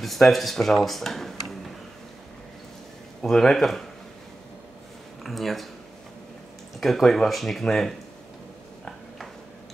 Представьтесь, пожалуйста. Вы рэпер? Нет. Какой ваш никнейм?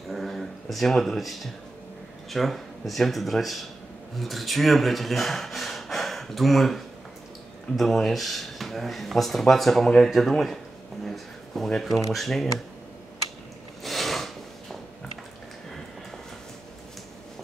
Э, Зачем вы дрочите? Чё? Зачем ты дрочишь? Ну трачу я, блядь, или... Думаю. Думаешь, Да. мастурбация помогает тебе думать? Нет. Помогает твоему мышлению?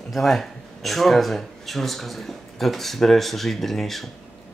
Давай, Чё? рассказывай. Чё рассказать? Как ты собираешься жить в дальнейшем?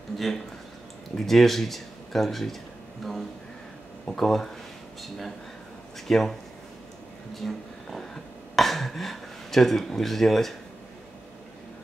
Где? Где жить? Как жить? Дом. У кого? Себя. С кем? Один. Что ты будешь делать?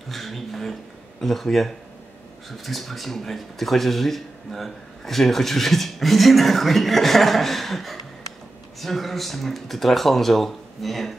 Жить, блядь. Нахуя? Чтоб ты спросил, блядь. Ты хочешь жить? Да. Скажи, я хочу жить. Иди нахуй. Все хорошо со мной. Ты трахал Анжелу? Нет.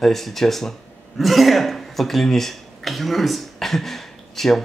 А если честно? Нет. Поклянись. Клянусь. Чем?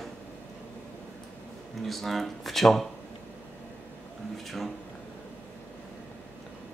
Не знаю. В чем? Ни в чем.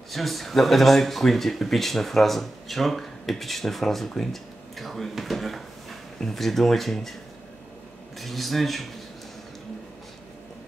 Все, Давай, давай какую-нибудь эпичную фразу. Чё? Эпичную фразу какую-нибудь. Какой, например? Ну, придумай что-нибудь. Да я не знаю, что.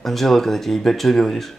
Анжела, когда тебя ебет, что говоришь?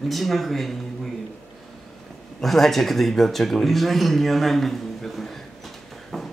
Иди нахуй, я не ебу её. Она тебя когда ебет, что говоришь? Ну, и не она меня не ебет.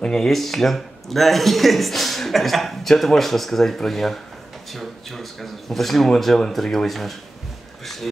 У нее есть член? Да, есть. Что ты можешь рассказать про нее? Чё, чё рассказывать? Ну пошли у Анжелы интервью возьмешь.